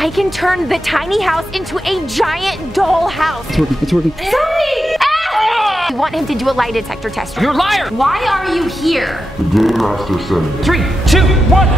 I can turn the tiny house into a giant doll house. It's working. It's working. Zoe! Ah! We want him to do a lie detector test. You're a liar! Why are you here? The Game Master said. Three, two, one.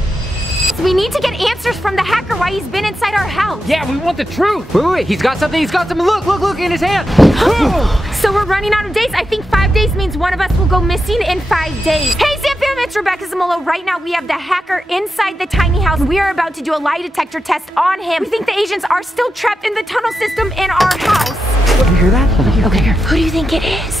We need to get answers from the hacker why he's been inside our house. Yeah, we want the truth. Wait, wait, wait. He's got something. He's got something. Look, look, look in his hand. So we're running out of days. I think five days means one of us will go missing in five days. Hey, Zamfam, it's Rebecca Zamolo. Right now, we have the hacker inside the tiny house. We are about to do a lie detector test on him. We think the agents are still trapped in the tunnel system in our house. You hear that? Okay, here. Who do you think it is?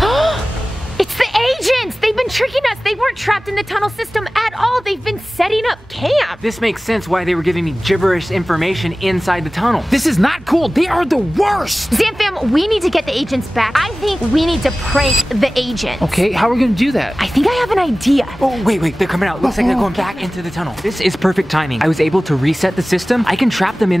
It's the agents! They've been tricking us. They weren't trapped in the tunnel system at all. They've been setting up camp. This makes sense why they were giving me gibberish information inside the tunnel. This is not cool. They are the worst. Zamfam, we need to get the agents back. I think we need to prank the agents. Okay, how are we gonna do that? I think I have an idea. Oh, wait, wait, they're coming out. Looks like they're oh, going back into the tunnel. This is perfect timing. I was able to reset the system. I can trap them in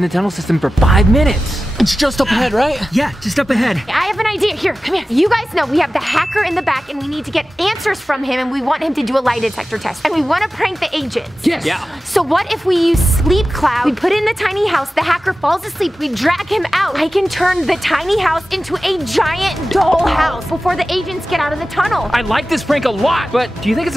the tunnel system for five minutes. It's just up ahead, right? Yeah, just up ahead. I have an idea. Here, come here. You guys know we have the hacker in the back and we need to get answers from him and we want him to do a lie detector test. And we want to prank the agents. Yes. Yeah. So what if we use sleep cloud? We put it in the tiny house, the hacker falls asleep, we drag him out. I can turn the tiny house into a giant doll house before the agents get out of the tunnel. I like this prank a lot, but do you think it's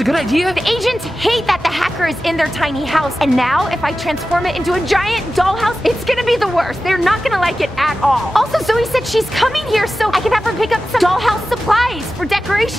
a good idea? The agents hate that the hacker is in their tiny house. And now, if I transform it into a giant dollhouse, it's gonna be the worst. They're not gonna like it at all. Also, Zoe said she's coming here so I can have her pick up some dollhouse supplies for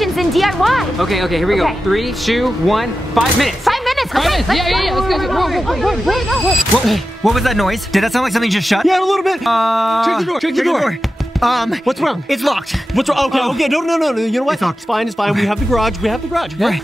decorations and DIY. Okay, okay, here we Okay. go. Three, two, one, five minutes. Five minutes. Five okay, minutes. let's Yeah, yeah, yeah. Let's go. Whoa, whoa. What, what was that noise? Did that sound like something just shut? Yeah, a little bit. Uh, Check the door, check the door. Um, What's wrong? It's locked. What's wrong? Okay, okay, no, no, no, no. You know what? It's locked. It's fine, it's fine. We have the garage. We have the garage. Right.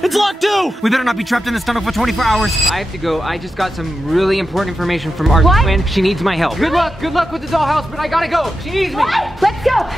It's locked too. We better not be trapped in this tunnel for 24 hours. I have to go. I just got some really important information from our What? twin. She needs my help. Good luck. Good luck with the dollhouse, but I gotta go. She needs me. What? Let's go.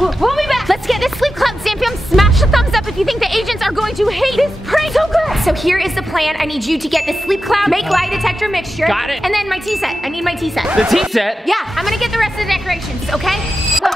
We'll we'll be back. Let's get this sleep cloud. Zamfam, smash the thumbs up if you think the agents are going to hate this prank. So good. So here is the plan. I need you to get the sleep cloud, make lie detector mixture. Got it. And then my tea set. I need my tea set. The tea set. Yeah, I'm gonna get the rest of the decorations, okay? Go.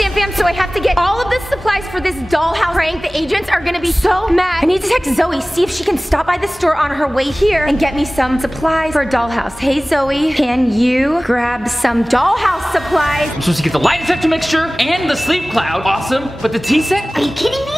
Zamfam, so I have to get all of the supplies for this dollhouse prank. The agents are gonna be so mad. I need to text Zoe, see if she can stop by the store on her way here and get me some supplies for a dollhouse. Hey Zoe, can you grab some dollhouse supplies? I'm supposed to get the light detector mixture and the sleep cloud. Awesome. But the tea set? Are you kidding me?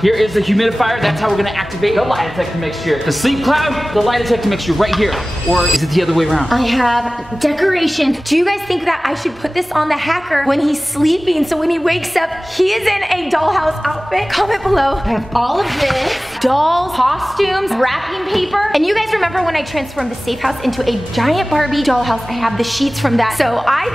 Here is the humidifier. That's how we're gonna activate the lie detector mixture. The sleep cloud, the lie detector mixture right here. Or is it the other way around? I have decorations. Do you guys think that I should put this on the hacker when he's sleeping so when he wakes up, he is in a dollhouse outfit? Comment below. I have all of this. Dolls, costumes, wrapping paper. And you guys remember when I transformed the safe house into a giant Barbie dollhouse? I have the sheets from that. So I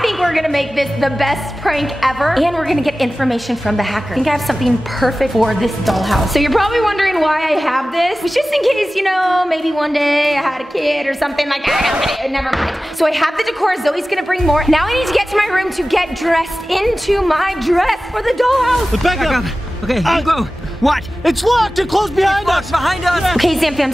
think we're gonna make this the best prank ever. And we're gonna get information from the hacker. I think I have something perfect for this dollhouse. So you're probably wondering why I have this. It's just in case, you know, maybe one day I had a kid or something like that. Okay, never mind. So I have the decor. Zoe's gonna bring more. Now I need to get to my room to get dressed into my dress for the dollhouse. But back, Back up. up. Okay, you ah. go. What? It's locked. It closed behind Locked us. behind us. Okay, Zamfam,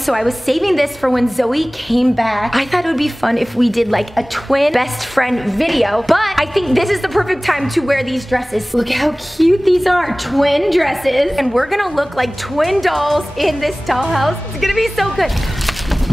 so I was saving this for when Zoe came back. I thought it would be fun if we did like a twin best friend video, but I think this is the perfect time to wear these dresses. Look how cute these are, twin dresses. And we're gonna look like twin dolls in this dollhouse. It's gonna be so good.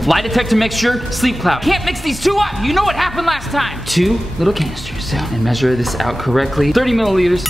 Lie detector mixture, sleep cloud. Can't mix these two up. You know what happened last time. Two little canisters. So, and measure this out correctly. 30 milliliters.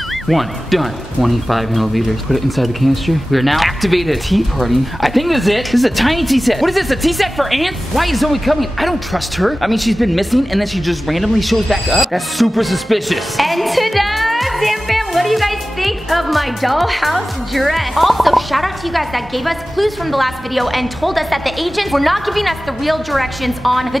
One, done. 25 milliliters. Put it inside the canister. We are now activated. A tea party. I think this is it. This is a tiny tea set. What is this, a tea set for ants? Why is Zoe coming? I don't trust her. I mean, she's been missing and then she just randomly shows back up. That's super suspicious. And ta-da! Zamfam, what do you guys think of my dollhouse dress? Also, shout out to you guys that gave us clues from the last video and told us that the agents were not giving us the real directions on the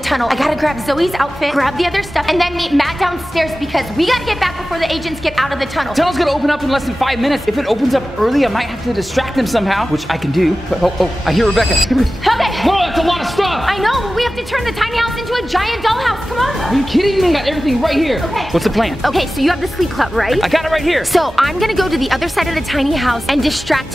tunnel. I gotta grab Zoe's outfit, grab the other stuff, and then meet Matt downstairs because we gotta get back before the agents get out of the tunnel. Tunnel's gonna open up in less than five minutes. If it opens up early, I might have to distract them somehow, which I can do. Oh, oh, I hear Rebecca. Okay. Whoa, that's a lot of stuff. I know, but we have to turn the tiny house into a giant dollhouse. Come on. Are you kidding me? Got everything right here. Okay. What's the plan? Okay, so you have the sleep cloud, right? I got it right here. So I'm gonna go to the other side of the tiny house and distract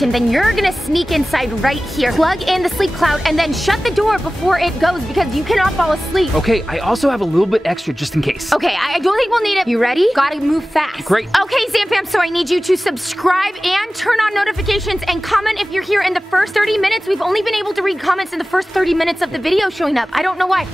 him. Then you're gonna sneak inside right here, plug in the sleep cloud, and then shut the door before it goes because you cannot fall asleep. Okay, I also have a little bit extra just in case. Okay, I I don't think we'll need it. You ready? Gotta move fast. Great. Okay, Zamfam, so I need you to subscribe and turn on notifications and comment if you're here in the first 30 minutes. We've only been able to read comments in the first 30 minutes of the video showing up. I don't know why.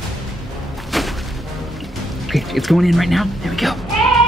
Okay, it's going in right now. There we go.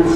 Okay.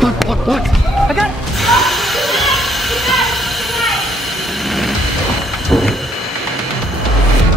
Look, look, look. I got it.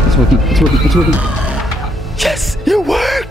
It's working. It's working. It's working. Yes, it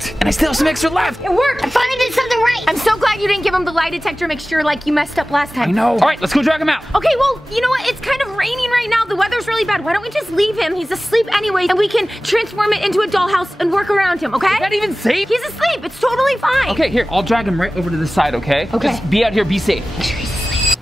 worked. And I still have some extra left. It worked. I finally did something right. I'm so glad you didn't give him the lie detector mixture like you messed up last time. I know. All right, let's go drag him out. Okay, well, you know what? It's kind of raining right now. The weather's really bad. Why don't we just leave him? He's asleep anyway, and we can transform it into a dollhouse and work around him, okay? Is that even safe? He's asleep. It's totally fine. Okay, here, I'll drag him right over to the side, okay? Okay. Just be out here, be safe. Make sure he's asleep.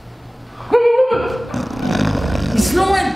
He's snoring.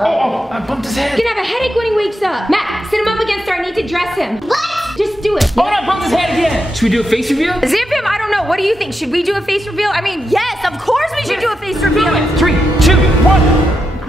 Oh, oh, I bumped his head. He's gonna have a headache when he wakes up. Matt, sit him up against her. I need to dress him. What? Just do it. Oh, no, his head again. Should we do a face reveal? Zamfam, I don't know. What do you think? Should we do a face reveal? I mean, yes, of course we should do a face reveal. Three, two, one.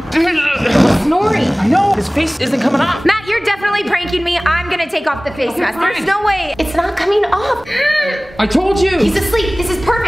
Snoring. I know, his face isn't coming off. Matt, you're definitely pranking me. I'm gonna take off the face Okay, mask. There's no way. It's not coming off. I told you. He's asleep. This is perfect.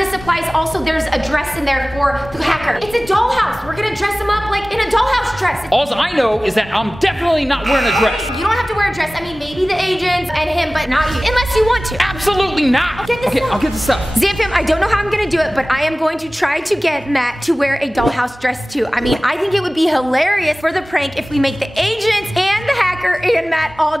Supplies? Also, there's a dress in there for the hacker. It's a dollhouse. We're gonna dress him up like in a dollhouse dress. All I know is that I'm definitely not wearing a dress. You don't have to wear a dress. I mean, maybe the agents and him, but not you, unless you want to. Absolutely not. Get this okay, stuff. I'll get the stuff. Zamfam, I don't know how I'm gonna do it, but I am going to try to get Matt to wear a dollhouse dress too. I mean, I think it would be hilarious for the prank if we make the agents and the hacker and Matt all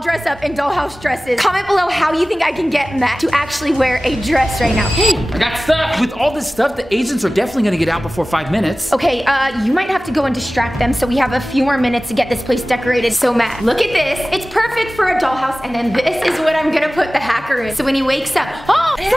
dress up in dollhouse dresses. Comment below how you think I can get Matt to actually wear a dress right now. Hey, I got stuck. With all this stuff, the agents are definitely gonna get out before five minutes. Okay, uh, you might have to go and distract them so we have a few more minutes to get this place decorated. So Matt, look at this. It's perfect for a dollhouse, and then this is what I'm gonna put the hacker in. So when he wakes up, oh, Zoe!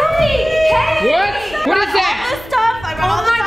Hey! What? What is that? stuff. I got Oh all the my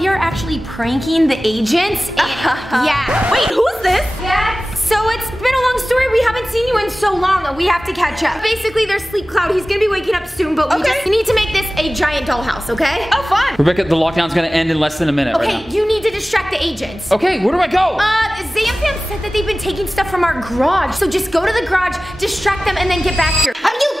actually pranking the agents. And, yeah. Wait, who's this? Yes. So it's been a long story. We haven't seen you in so long. We have to catch up. Basically, there's Sleep Cloud. He's gonna be waking up soon, but we Okay. just need to make this a giant dollhouse, okay? Oh, fun. Rebecca, the lockdown's gonna end in less than a minute Okay, right you need to distract the agents. Okay, where do I go? Uh, Zamfam said that they've been taking stuff from our garage. So just go to the garage, distract them, and then get back here. Are you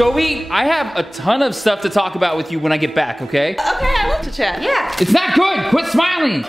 kidding me? Joey, I have a ton of stuff to talk about with you when I get back, okay? Okay, I love to chat. yeah. It's not good. Quit smiling.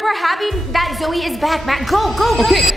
We're happy that Zoe is back, Matt. Go, go, go. Okay.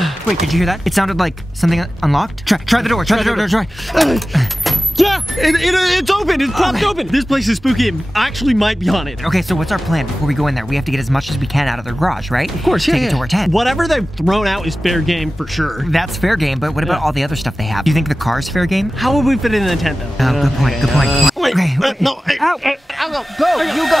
Wait, did you hear that? It sounded like something unlocked. Try, try the door. Try, the door. Try. Yeah, it, it, it's open. It's propped open. This place is spooky. It actually might be haunted. Okay, so what's our plan before we go in there? We have to get as much as we can out of their garage, right? Of course, yeah, Take yeah. it to our tent. Whatever they've thrown out is fair game for sure. That's fair game, but what about Yeah. all the other stuff they have? Do you think the car's fair game? How would we fit it in the tent though? Oh, good point. Good point. Good point. Wait, okay, uh, no, hey, Ow. I'll go. Go. You go.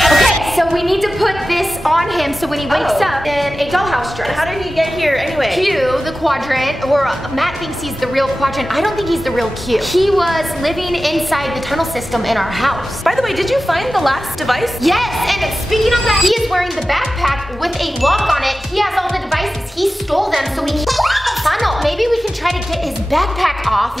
Okay, so we need to put this on him so when he wakes Oh. up in a dollhouse dress. How did he get here anyway? Q, the quadrant, or uh, Matt thinks he's the real quadrant. I don't think he's the real Q. He was living inside the tunnel system in our house. By the way, did you find the last device? Yes, and speaking of that, he is wearing the backpack with a lock on it. He has all the devices. He stole them, so we can't the tunnel. Maybe we can try to get his backpack off.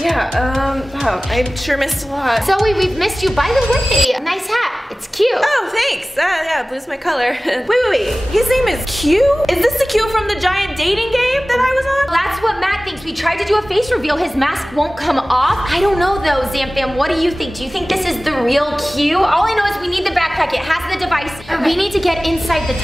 Yeah, um, wow, I sure missed a lot. Zoe, we've missed you. By the way, nice hat. It's cute. Oh, thanks. Uh, yeah, blue's my color. wait, wait, wait. His name is Q? Is this the Q from the giant dating game that I was on? That's what Matt thinks. We tried to do a face reveal. His mask won't come off. I don't know though, Zamfam. What do you think? Do you think this is the real Q? All I know is we need the backpack. It has the device. We need to get inside the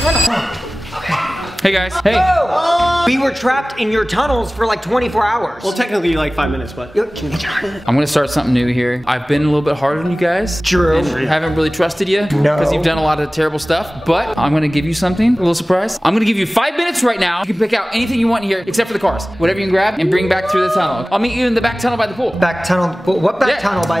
tunnel. Hey guys. Hey. Oh. We were trapped in your tunnels for like 24 hours. Well, technically like five minutes, but. Yo, can you get your- I'm gonna start something new here. I've been a little bit hard on you guys. True. And haven't really trusted you. No. Because you've done a lot of terrible stuff. But I'm gonna give you something, a little surprise. I'm gonna give you five minutes right now. You can pick out anything you want here, except for the cars. Whatever you can grab and bring back through the tunnel. I'll meet you in the back tunnel by the pool. Back tunnel. What back Yeah. tunnel by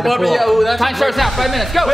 the Well, pool? yeah, oh, Time starts now. Five minutes. Go.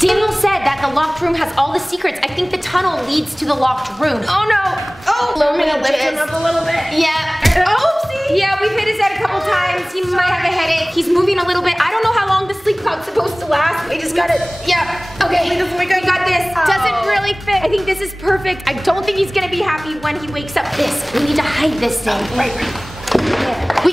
Daniel oh, said that the locked room has all the secrets. I think the tunnel leads to the locked room. Oh no! Oh, Low I'm gonna lift him up a little bit. Yeah. Oh, Oopsie. Yeah, we've hit his head a couple times. He might have a headache. He's moving a little bit. I don't know how long the sleep cloud's supposed to last. We just gotta. Yeah. Okay. Wait, We got this. Oh. Doesn't really fit. I think this is perfect. I don't think he's gonna be happy when he wakes up. This. We need to hide this thing. Oh, right. We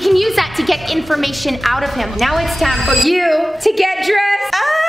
can use that to get information out of him. Now it's time for you to get dressed. Twin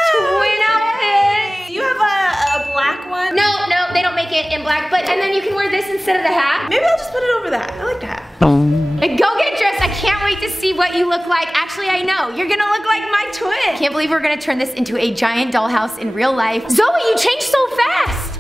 it in black. But and then you can wear this instead of the hat. Maybe I'll just put it over that. I like the that. Go get dressed. I can't wait to see what you look like. Actually, I know. You're gonna look like my twin. Can't believe we're gonna turn this into a giant dollhouse in real life. Zoe, you changed so fast.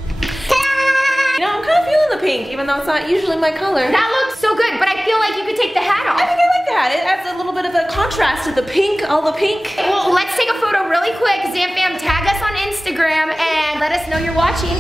You know, I'm kind of feeling the pink, even though it's not usually my color. That looks so good, but I feel like you could take the hat off. I think I like that. It adds a little bit of a contrast to the pink, all the pink. Well, let's take a photo really quick. Zamfam, tag us on Instagram and let us know you're watching.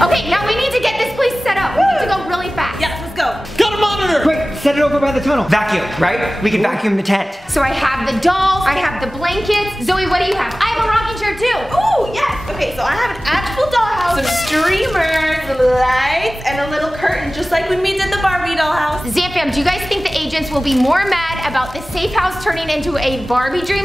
Okay, now we need to get this place set up. We need to go really fast. Yes, let's go. Got a monitor! Quick, set it over by the tunnel. Vacuum, right? We can vacuum the tent. So I have the dolls, I have the blankets. Zoe, what do you have? I have a rocking chair too. Oh, yes. Okay, so I have an actual dollhouse, some streamers, lights, and a little curtain, just like when we did the Barbie dollhouse. Zamfam, do you guys think the agents will be more mad about the safe house turning into a Barbie dream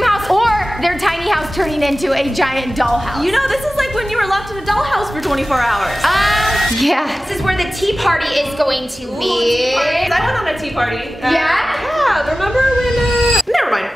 house or their tiny house turning into a giant dollhouse? You know, this is like when you were locked in a dollhouse for 24 hours. Um, yeah. This is where the tea party is going to Ooh, be. tea parties. I went on a tea party. Uh, Yeah? Yeah, remember when, uh, never mind.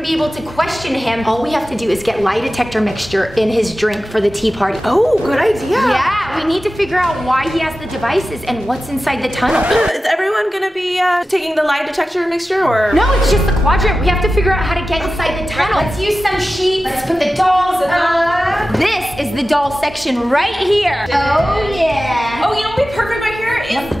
Be able to question him. All we have to do is get lie detector mixture in his drink for the tea party. Oh, good idea. Yeah, we need to figure out why he has the devices and what's inside the tunnel. Is everyone gonna be uh, taking the lie detector mixture or? No, it's just the quadrant. We have to figure out how to get inside the tunnel. Let's use some sheets. Let's put the dolls up. This is the doll section right here. Oh yeah. Oh, you know what would be perfect right here is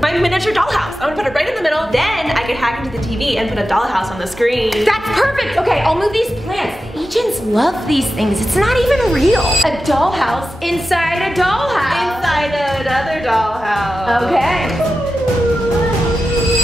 my miniature dollhouse. I'm gonna put it right in the middle. Then I could hack into the TV and put a dollhouse on the screen. That's perfect. Okay, I'll move these plants. The agents love these things. It's not even real. A dollhouse inside a dollhouse. Inside another dollhouse. Okay.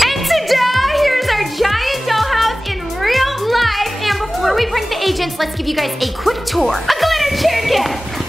And ta-da! Here's our giant dollhouse in real life. And before we bring the agents, let's give you guys a quick tour. A chair.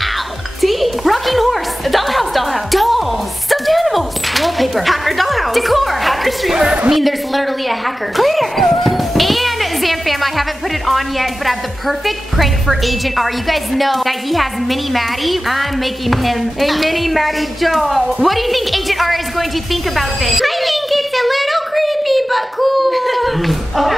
Ow. Tea. Rocking horse. A dollhouse dollhouse. Dolls. Stuffed animals. Wallpaper. Hacker dollhouse. Decor. Hacker streamer. I mean, there's literally a hacker. Clear! And Zamfam, I haven't put it on yet, but I have the perfect prank for Agent R. You guys know that he has Mini Maddie. I'm making him a Mini Maddie doll. What do you think Agent R is going to think about this?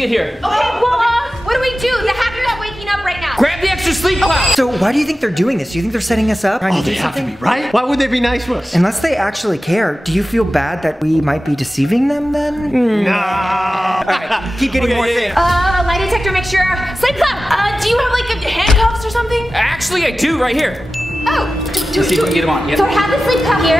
Get here. Okay, well, uh, what do we do? The hacker's not waking up right now. Grab the extra sleep cloud. So why do you think they're doing this? Do you think they're setting us up? Oh, to they have to something? be, right? Why would they be nice to us? Unless they actually care, do you feel bad that we might be deceiving them then? Nah. Alright, keep getting Okay, more yeah, things. Uh, lie detector mixture. Sleep cloud. Uh, do you have like a handcuffs or something? Actually, I do right here. Oh, Let's see if we can get them on. So I have the sleep cup here.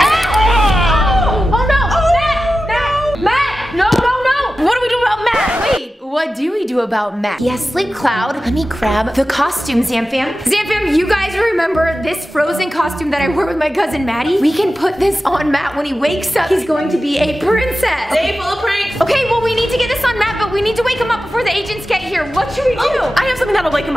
Oh, oh no! Matt! Matt! Matt! No, no, no! What do we do about Matt? Wait, what do we do about Matt? Yes, sleep cloud. Let me grab the costume, Zamfam. Zamfam, you guys remember this frozen costume that I wore with my cousin Maddie? We can put this on Matt when he wakes up. He's going to be a princess. Day full of pranks. Okay, well we need to get this on Matt, but we need to wake him up before the agents get here. What should we do? Oh, I have something that'll wake him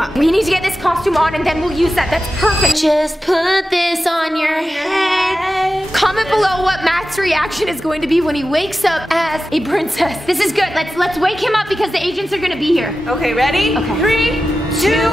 up. We need to get this costume on and then we'll use that. That's perfect. Just put this on your head. Comment below what Matt's reaction is going to be when he wakes up as a princess. This is good. Let's let's wake him up because the agents are gonna be here. Okay, ready? Okay. Three, two,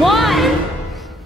one.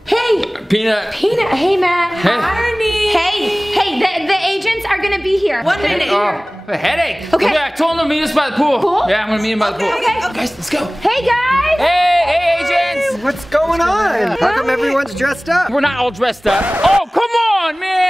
Hey, Peanut. Peanut. Hey, Matt. Hey. Arnie. Hey, hey, the, the agents are gonna be here. One minute Oh, here. a headache. Okay. Yeah, I told them to meet us by the pool. Pool? Yeah, I'm gonna meet him by the pool. Okay. Guys, let's go. Hey, guys. Hey, hey, agents. What's going on? How come everyone's dressed up? We're not all dressed up. Oh, come on, man.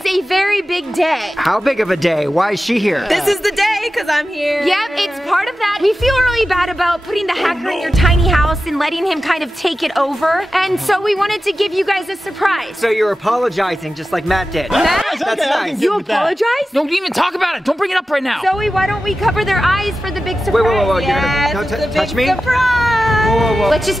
Is a very big day. How big of a day? Why is she here? This is the day because I'm here. Yep, it's part of that. We feel really bad about putting the hacker in your tiny house and letting him kind of take it over. And so we wanted to give you guys a surprise. So you're apologizing just like Matt did. Matt, That's Okay, nice. you with that. apologize? Don't even talk about it. Don't bring it up right now. Zoe, why don't we cover their eyes for the big surprise? Wait, wait, wait, wait. Yes, You're gonna a no, big touch me? surprise. Whoa, whoa, whoa. Let's just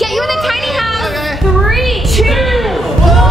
get you in the tiny house. Okay. Three, two, one.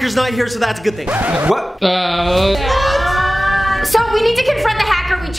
Hacker's not here, so that's a good thing. What? Uh,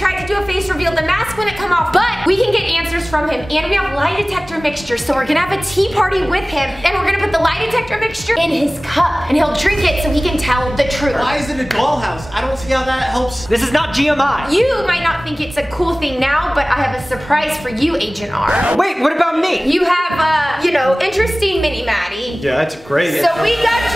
tried to do a face reveal. The mask wouldn't come off, but we can get answers from him. And we have lie detector mixture. So we're gonna have a tea party with him. And we're gonna put the lie detector mixture in his cup. And he'll drink it so he can tell the truth. Why is it a dollhouse? I don't see how that helps. This is not GMI. You might not think it's a cool thing now, but I have a surprise for you, Agent R. Wait, what about me? You have, uh, you know, interesting Mini Maddie. Yeah, that's great. So we got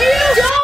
you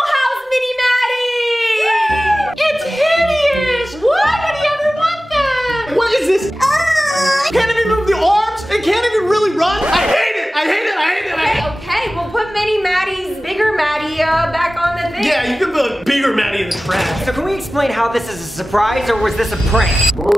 I. Okay, okay, we'll put Mini Maddie's bigger Maddie uh, back on the thing. Yeah, you can put a bigger Maddie in the trash. So can we explain how this is a surprise or was this a prank? Whoa!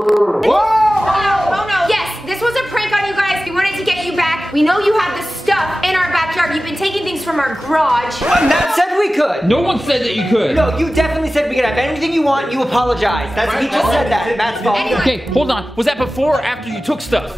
Oh no, oh no. Yes, this was a prank on you guys. We wanted to get you back. We know you have the stuff in our backyard. You've been taking things from our garage. And that said we could. No one said that you could. No, you definitely said we could have anything you want. You apologize. That's he just said that. Matt's fault. Anyway. Okay, hold on. Was that before or after you took stuff?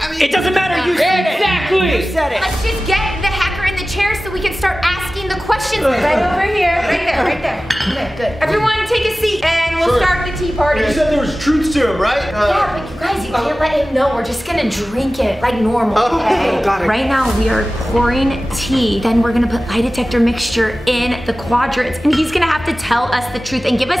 It doesn't matter. You said Exactly. it. You said it. Let's just get the hacker the chair so we can start asking the questions. Right over here. Right there, right there. Good, good. Everyone take a seat and we'll Sure. start the tea party. You said there was truth to him, right? Uh, Yeah, but you guys, you can't let him know. We're just gonna drink it like normal, Oh, okay? got it. Right now, we are pouring tea. Then we're gonna put lie detector mixture in the quadrants, and he's gonna have to tell us the truth and give us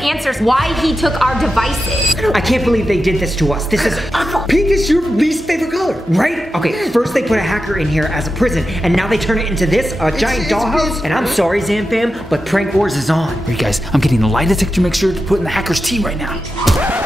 answers why he took our devices. I can't believe they did this to us. This is pink is your least favorite color, right? Okay, first they put a hacker in here as a prison, and now they turn it into this, a giant it's dollhouse. biz- And I'm sorry, Zamfam, but prank wars is on. Here, you guys, I'm getting the lie detector mixture to put in the hacker's tea right now.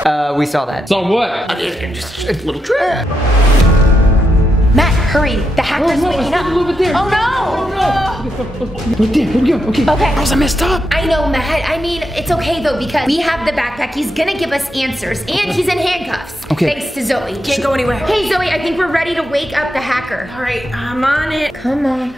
Uh, we saw that. So what? just a little trick. Matt, hurry! The hacker's no, waking up. a little bit there. Oh no! Right there, here we go. Okay. Okay. Girls, I messed up. I know, Matt. I mean, it's okay though because we have the backpack. He's gonna give us answers, and he's in handcuffs. Okay. Thanks to Zoe. Can't go anywhere. Hey, Zoe. I think we're ready to wake up the hacker. All right, I'm on it. Come on.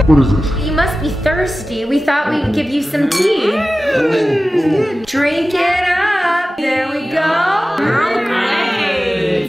What is this? You must be thirsty. We thought we'd give you some tea. Drink it up. There we go.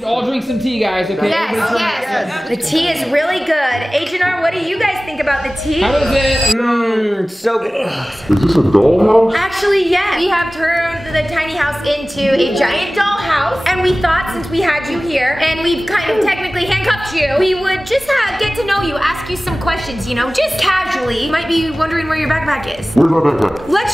All drink some tea, guys, okay? Yes, Everybody yes. The tea is really good. Agent R, what do you guys think about the tea? How is it? Mmm, so good. Is this a dollhouse? Actually, yes. We have turned the tiny house into a giant doll house. And we thought since we had you here and we've kind of technically handcuffed you, we would just uh, get to know you, ask you some questions, you know, just casually. You might be wondering where your backpack is. Where's my backpack? Let's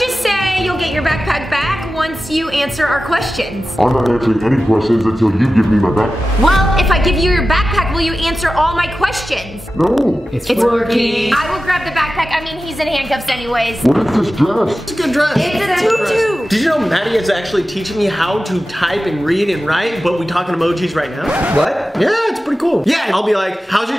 just say you'll get your backpack back once you answer our questions. I'm not answering any questions until you give me my backpack. Well, if I give you your backpack, will you answer all my questions? No. It's, It's working. I will grab the backpack. I mean, he's in handcuffs anyways. What is this dress? It's a good dress. It's a tutu. Did you know Maddie is actually teaching me how to type and read and write, but we talking emojis right now? What? Yeah, it's pretty cool. Yeah, I'll be like, how's your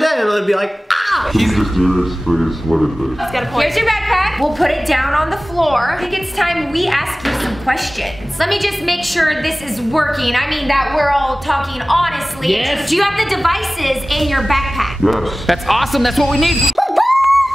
day? And they'll be like, ah. Can you just do this, please? What is this? Here's your backpack. We'll put it down on the floor. I think it's time we ask you some questions. Let me just make sure this is working. I mean that we're all talking honestly. Yes. Do you have the devices in your backpack? Yes. That's awesome. That's what we need.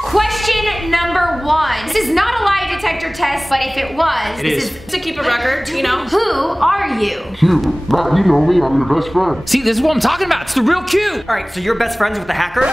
Question number one. This is not a lie detector test, but if it was, It this is. To keep a record, you know. Who are you? Q. Matt, you know me. I'm your best friend. See, this is what I'm talking about. It's the real Q. All right, so you're best friends with the hacker?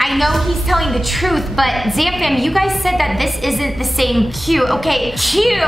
I know he's telling the truth, but Zamfam, you guys said that this isn't the same Q. Okay, Q,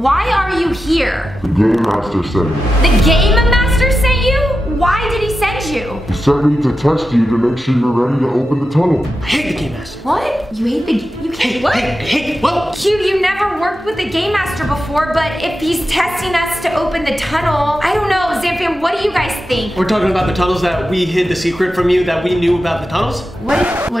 why are you here? The Game Master sent me. The Game Master sent you? Why did he send you? He sent me to test you to make sure you're ready to open the tunnel. I hate the Game Master. What? You hate the you hate what? Hey, hey, whoa. Q, you never worked with the Game Master before, but if he's testing us to open the tunnel, I don't know, Zamfam, what do you guys think? We're talking about the tunnels that we hid the secret from you that we knew about the tunnels? What? What?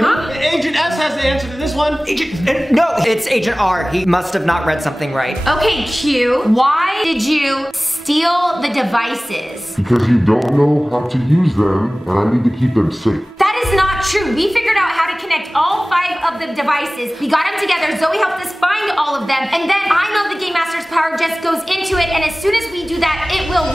do Agent S has the answer to this one. Agent, uh, no, it's Agent R. He must have not read something right. Okay, Q, why did you steal the devices? Because you don't know how to use them, and I need to keep them safe. That is not true. We figured out how to connect all five of the devices. We got them together. Zoe helped us find all of them. And then I know the Game Master's power just goes into it. And as soon as we do that, it will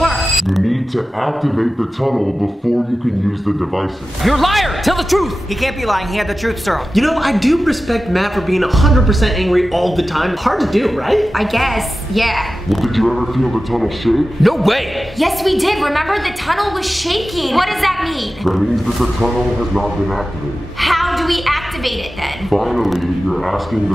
work. You need need to activate the tunnel before you can use the devices. You're a liar! Tell the truth! He can't be lying. He had the truth, sir. You know, I do respect Matt for being 100% angry all the time. Hard to do, right? I guess, yeah. Well, did you ever feel the tunnel shake? No way! Yes, we did. Remember, the tunnel was shaking. What does that mean? That means that the tunnel has not been activated. How do we activate it then? Finally, you're asking the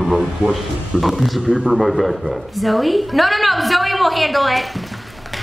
right question. There's a piece of paper in my backpack. Zoe? No, no, no. Zoe will handle it.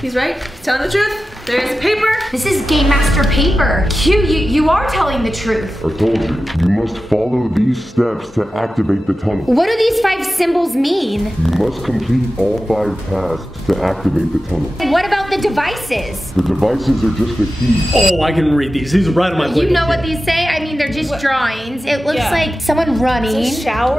He's right. He's telling the truth. There's paper. This is Game Master paper. Q, you, you are telling the truth. I told you, you must follow these steps to activate the tunnel. What do these five symbols mean? You must complete all five tasks to activate the tunnel. And what about the devices? The devices are just the key. Oh, I can read these. These are right on my You plate. know what these say? I mean, they're just drawings. It looks Yeah. like someone running. Shower.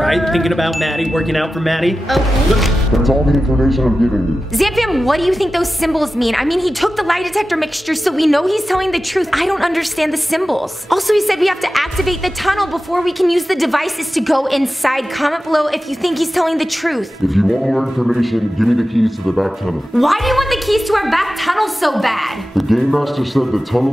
Right? Thinking about Maddie, working out for Maddie. Okay. That's all the information I'm giving you. Zamfam, what do you think those symbols mean? I mean, he took the lie detector mixture, so we know he's telling the truth. I don't understand the symbols. Also, he said we have to activate the tunnel before we can use the devices to go inside. Comment below if you think he's telling the truth. If you want more information, give me the keys to the back tunnel. Why do you want the keys to our back tunnel so bad? The Game Master said the tunnel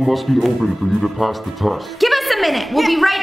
must be open for you to pass the test. Give us a minute. We'll be right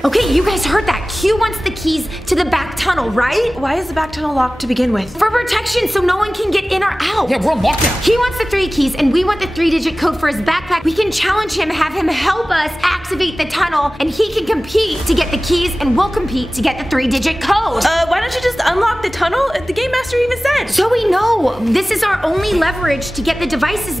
back. Matt, come here. Okay, you guys heard that. Q wants the keys to the back tunnel, right? Why is the back tunnel locked to begin with? For protection, so no one can get in or out. Yeah, we're on lockdown. He wants the three keys, and we want the three digit code for his backpack. We can challenge him, have him help us activate the tunnel, and he can compete to get the keys, and we'll compete to get the three digit code. Uh, why don't you just unlock the tunnel? The game master even said. so we know this is our only leverage to get the devices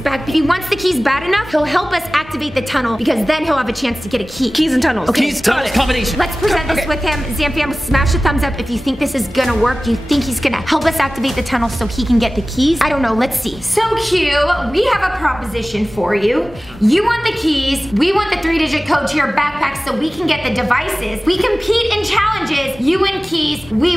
back. If he wants the keys bad enough, he'll help us activate the tunnel because then he'll have a chance to get a key. Keys and tunnels. Okay. Keys, tunnels, combination. Let's present this with him. Zamfam, smash a thumbs up if you think this is gonna work. You think he's gonna help us activate the tunnel so he can get the keys? I don't know, let's see. So Q, we have a proposition for you. You want the keys, we want the three digit code to your backpack so we can get the devices. We compete in challenges, you win keys, we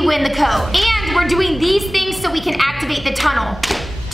win the code. And we're doing these things so we can activate the tunnel.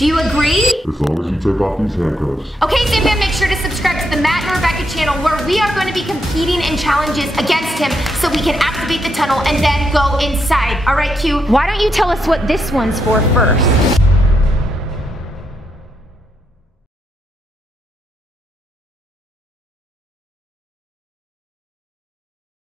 Do you agree? As long as you take off these handcuffs. Okay, Zamfam, make sure to subscribe to the Matt and Rebecca channel where we are going to be competing in challenges against him so we can activate the tunnel and then go inside. All right, Q, why don't you tell us what this one's for first?